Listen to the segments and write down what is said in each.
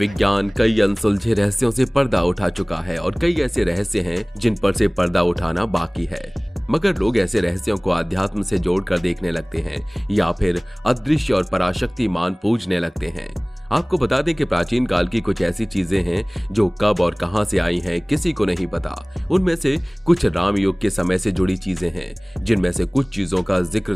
विज्ञान कई अनसुलझे रहस्यों से पर्दा उठा चुका है और कई ऐसे रहस्य हैं जिन पर से पर्दा उठाना बाकी है। मगर लोग ऐसे रहस्यों को अध्यात्म से जोड़कर देखने लगते हैं या फिर अदृश्य और पराशक्ति मान पूजने लगते हैं। आपको बता दें कि प्राचीन काल की कुछ ऐसी चीज़ें हैं जो कब और कहाँ से आई हैं, किसी को नहीं पता। उनमें से कुछ राम युग के समय से जुड़ी चीज़ें हैं, जिनमें से कुछ चीज़ों का ज़िक्र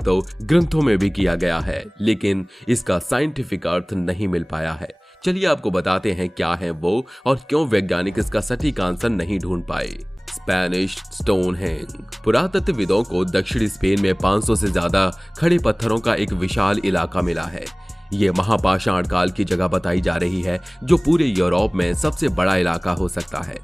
तो ग्रंथों में भी किया गया है, लेकिन इसका साइंटिफिक अर्थ नहीं मिल पाया है। चलिए आपको बताते हैं क्या है वो और क्यों वैज्ञानिक इसका सटीक आंसर नहीं ढूंढ पाए। स्पेनिश स्टोन हैंग पुरातत्वविदों को दक्षिणी स्पेन में 500 से ज़्यादा खड़े पत्थरों का एक विशाल इलाका मिला है। ये महापाषाण काल की जगह बताई जा रही है, जो पूरे यूरोप में सबसे बड़ा इलाका हो सकता है।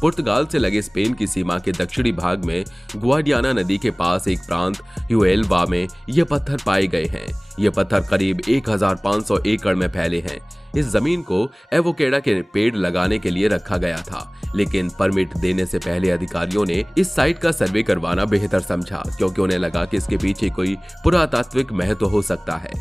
पुर्तगाल से लगे स्पेन की सीमा के दक्षिणी भाग में गुआडियाना नदी के पास एक प्रांत ह्यूएल्वा में ये पत्थर पाए गए हैं। ये पत्थर करीब 1500 एकड़ में फैले हैं। इस ज़मीन को एवोकेडा के पेड़ लगाने के लिए रखा गया था, लेकिन परमिट देने से पहले अधिकारियों ने इस साइट का सर्वे करवाना बेहतर समझा, क्योंकि उन्हें लगा कि इसके पीछे कोई पुरातात्विक महत्व हो सकता है।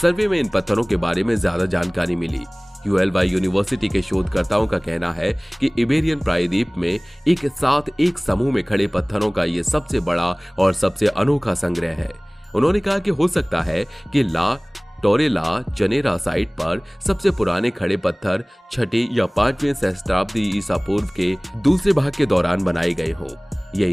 सर्वे में इन पत्थरों के बारे में ज़्यादा जानकारी मिली। यूएलवाई यूनिवर्सिटी के शोधकर्ताओं का कहना है कि इबेरियन प्रायद्वीप में एक साथ एक समूह में खड़े पत्थरों का ये सबसे बड़ा और सबसे अनोखा संग्रह है। उन्होंने कहा कि हो सकता है कि ला टोरेला जनेरा साइट पर सबसे पुराने खड़े पत्थर, छठी या पाँचवें सहस्त्राब्दी ईसा पूर्व के दूसरे भाग के दौरान बनाए गए हों। यह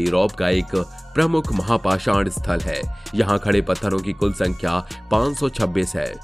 यूरोप का एक प्रमुख महापाषाण स्थल है। यहाँ खड़े पत्थरों की कुल संख्या 526 है।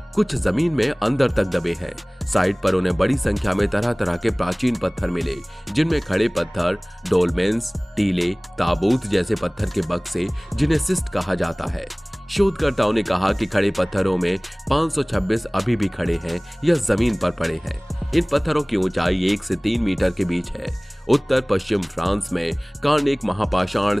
कुछ ज़मीन में अंदर तक दबे हैं। साइट पर उन्हें बड़ी संख्या में तरह तरह के प्राचीन पत्थर मिले, जिनमें खड़े पत्थर, डोलमेंस, टीले, ताबूत जैसे पत्थर के बक्से, जिन्हें सिस्ट कहा जाता है। शोधकर्ताओं ने कहा कि खड़े पत्थरों में 526 अभी भी खड़े हैं या ज़मीन पर पड़े हैं। इन पत्थरों की ऊंचाई एक से तीन मीटर के बीच है। उत्तर पश्चिम फ्रांस में कार्निक महापाषाण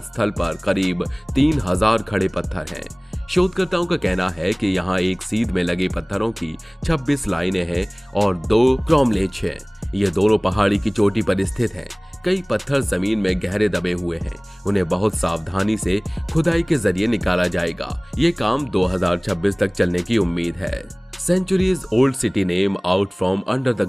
स्थल पर करीब तीन हज़ार खड़े पत्थर हैं। शोधकर्ताओं का कहना है कि यहाँ एक सीध में लगे पत्थरों की 26 लाइनें हैं और दो क्रॉमलेच हैं। ये दोनों पहाड़ी की चोटी पर स्थित हैं। कई पत्थर ज़मीन में गहरे दबे हुए हैं। उन्हें बहुत सावधानी से खुदाई के ज़रिए निकाला जाएगा। ये काम 2026 तक चलने की उम्मीद है। Centuries old city name out from under the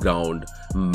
ground.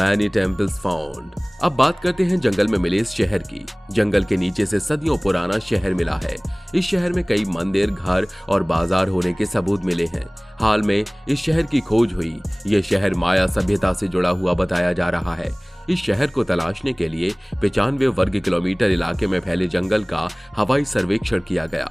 Many temples found. अब बात करते हैं जंगल में मिले इस शहर की। जंगल के नीचे से सदियों पुराना शहर मिला है। इस शहर में कई मंदिर, घर और बाज़ार होने के सबूत मिले हैं। हाल में इस शहर की खोज हुई। यह शहर माया सभ्यता से जुड़ा हुआ बताया जा रहा है। इस शहर को तलाशने के लिए पिचानवे वर्ग किलोमीटर इलाके में फैले जंगल का हवाई सर्वेक्षण किया गया।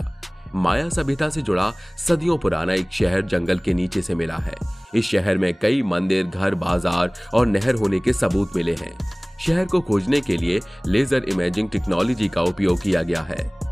माया सभ्यता से जुड़ा सदियों पुराना एक शहर जंगल के नीचे से मिला है। इस शहर में कई मंदिर, घर, बाज़ार और नहर होने के सबूत मिले हैं। शहर को खोजने के लिए लेजर इमेजिंग टेक्नोलॉजी का उपयोग किया गया है।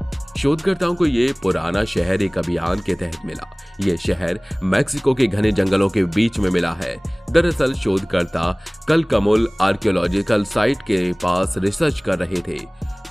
शोधकर्ताओं को ये पुराना शहर एक अभियान के तहत मिला। ये शहर मैक्सिको के घने जंगलों के बीच में मिला है। दरअसल शोधकर्ता कल कमुल आर्कियोलॉजिकल साइट के पास रिसर्च कर रहे थे।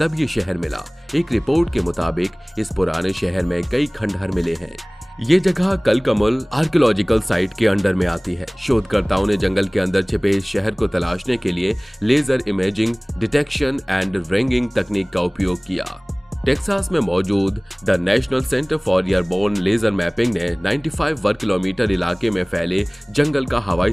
तब ये शहर मिला। एक रिपोर्ट के मुताबिक इस पुराने शहर में कई खंडहर मिले हैं। ये जगह कल कमल आर्कियोलॉजिकल साइट के अंडर में आती है। शोधकर्ताओं ने जंगल के अंदर छिपे इस शहर को तलाशने के लिए laser imaging, detection and ranging तकनीक का उपयोग किया। टेक्सास में मौजूद the national center for airborne laser mapping ने 95 वर्ग किलोमीटर इलाके में फैले जंगल का हवाई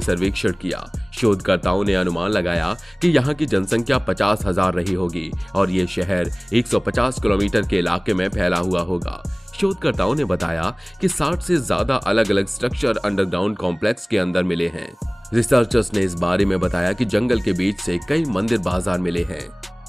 सर्वेक्षण किया। शोधकर्ताओं ने अनुमान लगाया कि यहाँ की जनसंख्या पचास हज़ार रही होगी और ये शहर 150 किलोमीटर के इलाके में फैला हुआ होगा। शोधकर्ताओं ने बताया कि 60 से ज़्यादा अलग अलग स्ट्रक्चर अंडरग्राउंड कॉम्प्लेक्स के अंदर मिले हैं। रिसर्चर्स ने इस बारे में बताया कि जंगल के बीच से कई मंदिर बाज़ार मिले हैं।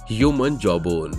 ह्यूमन जॉबोन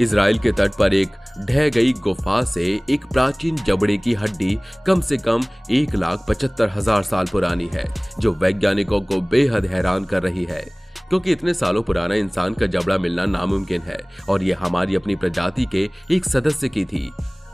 इसराइल के तट पर एक ढह गई गुफा से एक प्राचीन जबड़े की हड्डी कम से कम एक लाख पचहत्तर हज़ार साल पुरानी है, जो वैज्ञानिकों को बेहद हैरान कर रही है। क्योंकि इतने सालों पुराना इंसान का जबड़ा मिलना नामुमकिन है, और ये हमारी अपनी प्रजाति के एक सदस्य की थी।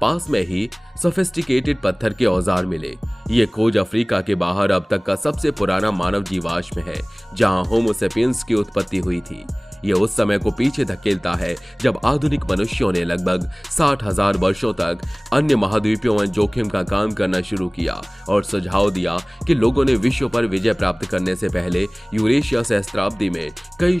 पास में ही सोफिस्टिकेटेड पत्थर के औज़ार मिले। ये खोज अफ्रीका के बाहर अब तक का सबसे पुराना मानव जीवाश्म है, जहाँ होमोसेपियंस की उत्पत्ति हुई थी। ये उस समय को पीछे धकेलता है, जब आधुनिक मनुष्यों ने लगभग साठ हज़ार वर्षो तक अन्य महाद्वीपों में जोखिम का काम करना शुरू किया और सुझाव दिया कि लोगों ने विश्व पर विजय प्राप्त करने से पहले यूरेशिया सहस्त्राब्दी में कई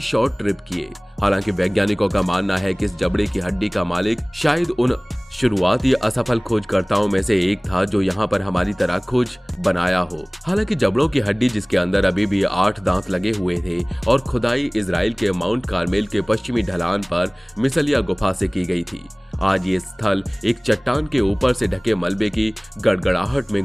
शॉर्ट ट्रिप किए। हालाँकि वैज्ञानिकों का मानना है कि इस जबड़े की हड्डी का मालिक शायद उन शुरुआती असफल खोजकर्ताओं में से एक था जो यहाँ पर हमारी तरह खोज बनाया हो। हालाँकि जबड़ों की हड्डी जिसके अंदर अभी भी आठ दांत लगे हुए थे और खुदाई इसराइल के माउंट कार्मेल के पश्चिमी ढलान पर मिसलिया गुफा से की गई थी। आज ये स्थल एक चट्टान के ऊपर से ढके मलबे की गड़गड़ाहट में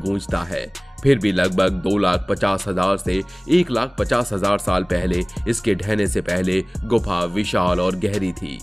गूंजता है। फिर भी लगभग दो लाख पचास हज़ार से एक लाख पचास हज़ार साल पहले इसके ढहने से पहले गुफा विशाल और गहरी थी।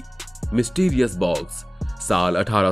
Mysterious box. साल अठारह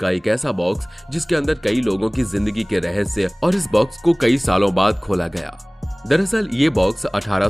का एक ऐसा बॉक्स जिसके अंदर कई लोगों की ज़िंदगी के रहस्य और इस बॉक्स को कई सालों बाद खोला गया। दरअसल ये बॉक्स अठारह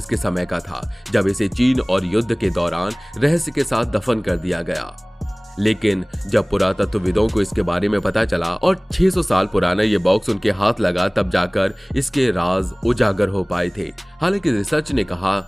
के समय का था, जब इसे चीन और युद्ध के दौरान रहस्य के साथ दफन कर दिया गया। लेकिन जब पुरातत्वविदों को इसके बारे में पता चला और 600 साल पुराना ये बॉक्स उनके हाथ लगा, तब जाकर इसके राज उजागर हो पाए थे। हालाँकि रिसर्च ने कहा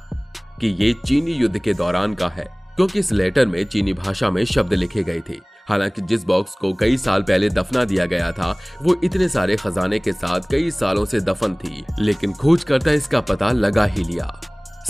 कि ये चीनी युद्ध के दौरान का है, क्योंकि इस लेटर में चीनी भाषा में शब्द लिखे गए थे। हालाँकि जिस बॉक्स को कई साल पहले दफना दिया गया था, वो इतने सारे खजाने के साथ कई सालों से दफन थी, लेकिन खोजकर्ता इसका पता लगा ही लिया।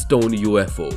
स्टोन यूएफओ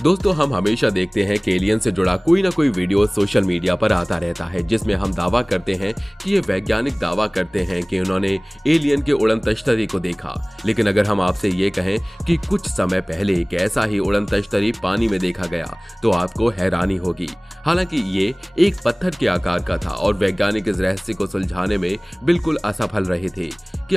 दोस्तों, हम हमेशा देखते हैं कि एलियन से जुड़ा कोई ना कोई वीडियो सोशल मीडिया पर आता रहता है, जिसमें हम दावा करते हैं कि ये वैज्ञानिक दावा करते हैं कि उन्होंने एलियन के उड़न तश्तरी को देखा। लेकिन अगर हम आपसे ये कहें कि कुछ समय पहले एक ऐसा ही उड़न तश्तरी पानी में देखा गया तो आपको हैरानी होगी। हालाँकि ये एक पत्थर के आकार का था और वैज्ञानिक इस रहस्य को सुलझाने में बिल्कुल असफल रहे थे। कि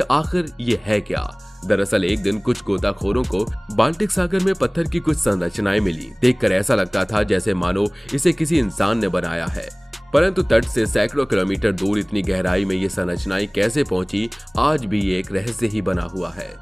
आखिर ये है क्या? दरअसल एक दिन कुछ गोताखोरों को बाल्टिक सागर में पत्थर की कुछ संरचनाएँ मिली। देखकर ऐसा लगता था जैसे मानो इसे किसी इंसान ने बनाया है। परंतु तट से सैकड़ों किलोमीटर दूर इतनी गहराई में ये संरचनाएँ कैसे पहुँची, आज भी एक रहस्य ही बना हुआ है।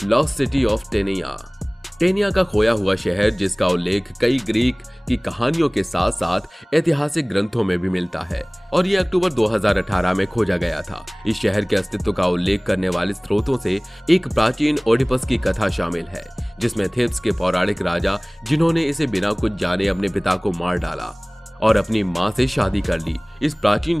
लॉस्ट सिटी ऑफ़ टेनिया। टेनिया का खोया हुआ शहर, जिसका उल्लेख कई ग्रीक की कहानियों के साथ साथ ऐतिहासिक ग्रंथों में भी मिलता है। और ये अक्टूबर 2018 में खोजा गया था। इस शहर के अस्तित्व का उल्लेख करने वाले स्रोतों से एक प्राचीन ओडिपस की कथा शामिल है, जिसमें थेप्स के पौराणिक राजा, जिन्होंने इसे बिना कुछ जाने अपने पिता को मार डाला और अपनी माँ से शादी कर ली। इस प्राचीन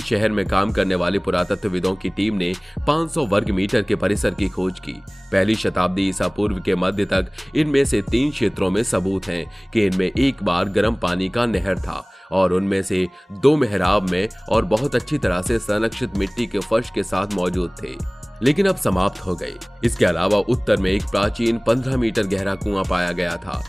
शहर में काम करने वाले पुरातत्वविदों की टीम ने 500 वर्ग मीटर के परिसर की खोज की। पहली शताब्दी ईसा पूर्व के मध्य तक इनमें से तीन क्षेत्रों में सबूत हैं कि इनमें एक बार गर्म पानी का नहर था और उनमें से दो मेहराब में और बहुत अच्छी तरह से संरक्षित मिट्टी के फर्श के साथ मौजूद थे। लेकिन अब समाप्त हो गई। इसके अलावा उत्तर में एक प्राचीन 15 मीटर गहरा कुआँ पाया गया था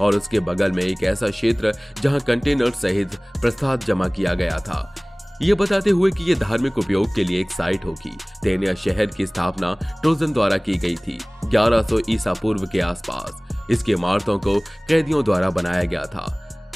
और उसके बगल में एक ऐसा क्षेत्र जहाँ कंटेनर सहित प्रसाद जमा किया गया था। ये बताते हुए कि ये धार्मिक उपयोग के लिए एक साइट होगी। तेनिया शहर की स्थापना ट्रोजन द्वारा की गई थी 1100 ईसा पूर्व के आसपास। इसकी इमारतों को कैदियों द्वारा बनाया गया था।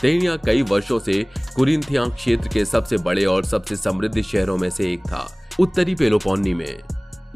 तेनिया कई वर्षों से कुरिंथिया क्षेत्र के सबसे बड़े और सबसे समृद्ध शहरों में से एक था, उत्तरी पेलोपोनी में।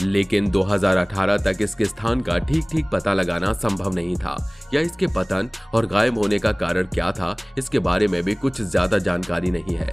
लेकिन 2018 तक इसके स्थान का ठीक ठीक पता लगाना संभव नहीं था। या इसके पतन और गायब होने का कारण क्या था, इसके बारे में भी कुछ ज़्यादा जानकारी नहीं है।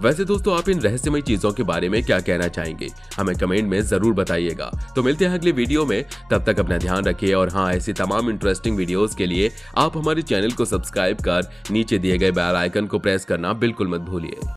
वैसे दोस्तों, आप इन रहस्यमय चीज़ों के बारे में क्या कहना चाहेंगे? हमें कमेंट में ज़रूर बताइएगा। तो मिलते हैं अगले वीडियो में। तब तक अपना ध्यान रखिए और हाँ ऐसी तमाम इंटरेस्टिंग वीडियोस के लिए आप हमारे चैनल को सब्सक्राइब कर नीचे दिए गए बेल आइकन को प्रेस करना बिल्कुल मत भूलिए।